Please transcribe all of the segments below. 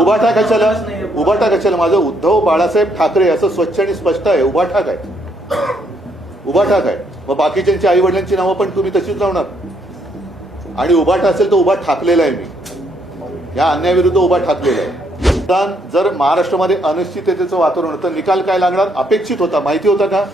उभाठा कशाला. उभाठा कशाला? माझं उद्धव बाळासाहेब ठाकरे असं स्वच्छ आणि स्पष्ट आहे. उभाठा काय? उभाठा काय? मग बाकीच्यांची आई वडिलांची नावं पण तुम्ही तशीच लावणार. आणि उभाठा असेल तर उभा ठाकलेला आहे मी. या अन्यायाविरुद्ध उभा ठाकलेला आहे. मतदान जर महाराष्ट्रामध्ये अनिश्चिततेचं वातावरण होतं निकाल काय लागणार? अपेक्षित होता. माहिती होता का?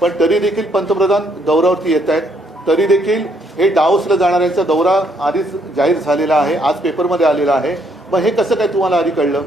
पण तरी देखील पंतप्रधान दौऱ्यावरती येत आहेत. तरी देखील हे डावसला जाणाऱ्यांचा दौरा आधीच जाहीर झालेला आहे आज पेपरमध्ये आलेला आहे. मग हे कसं काय तुम्हाला आधी कळलं?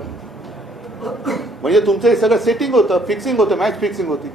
म्हणजे तुमचं हे सगळं सेटिंग होतं फिक्सिंग होतं मॅच फिक्सिंग होती.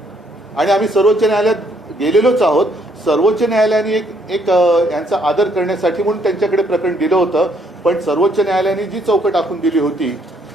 आणि आम्ही सर्वोच्च न्यायालयात गेलेलोच आहोत. सर्वोच्च न्यायालयाने एक एक यांचा आदर करण्यासाठी म्हणून त्यांच्याकडे प्रकरण दिलं होतं. पण सर्वोच्च न्यायालयाने जी चौकट आखून दिली होती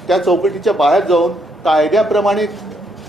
त्या चौकटीच्या बाहेर जाऊन कायद्याप्रमाणे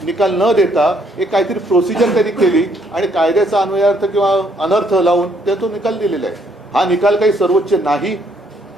निकाल न देता एक काहीतरी प्रोसिजर त्यांनी केली आणि कायद्याचा अन्वयार्थ किंवा अनर्थ लावून ते तो निकाल दिलेला आहे. हा निकाल काही सर्वोच्च नाही.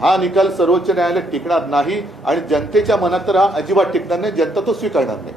हा निकाल सर्वोच्च न्यायालयात टिकणार नाही आणि जनतेच्या मनात तर हा अजिबात टिकणार नाही जनता तो स्वीकारणार नाही.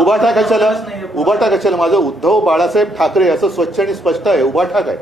उभाठा कशाला. उभाठा कशाला? माझं उद्धव बाळासाहेब ठाकरे असं स्वच्छ आणि स्पष्ट आहे. उभाठा काय?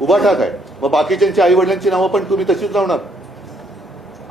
उभाठा काय? मग बाकीच्यांची आई वडिलांची नावं पण तुम्ही तशीच लावणार.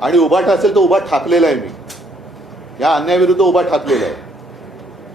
आणि उभाठा असेल तर उभा ठाकलेला आहे मी. या अन्यायाविरुद्ध उभा ठाकलेला आहे.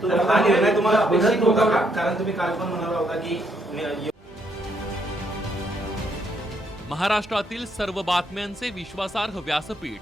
तर हा निर्णय तुम्हाला अपेक्षित बदल होता होता का? कारण तुम्ही काल पण म्हणाला होता की नि- महाराष्ट्रातील सर्व बातम्यांचे विश्वासार्ह व्यासपीठ.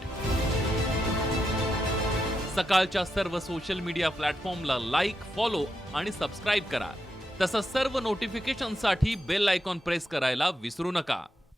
सकाळच्या सर्व सोशल मीडिया प्लॅटफॉर्मला लाईक फॉलो आणि सबस्क्राईब करा. तसंच सर्व नोटिफिकेशनसाठी बेल आयकॉन प्रेस करायला विसरू नका.